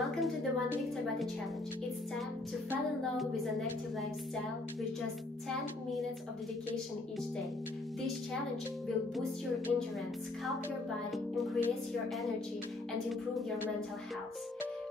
Welcome to the One Week Tabata Challenge. It's time to fall in love with an active lifestyle with just 10 minutes of dedication each day. This challenge will boost your endurance, calm your body, increase your energy, and improve your mental health.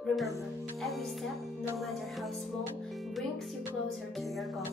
Remember, every step, no matter how small, brings you closer to your goal.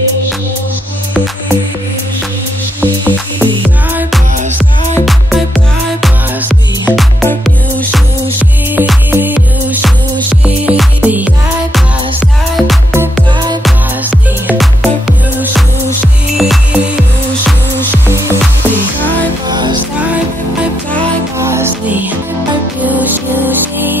Susie,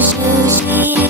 Susie.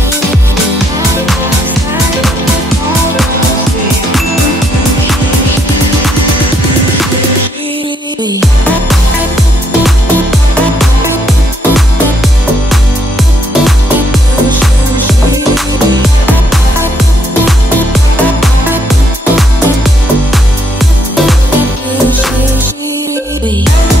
Light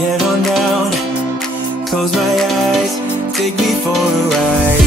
get on down. Close my eyes, take me for a ride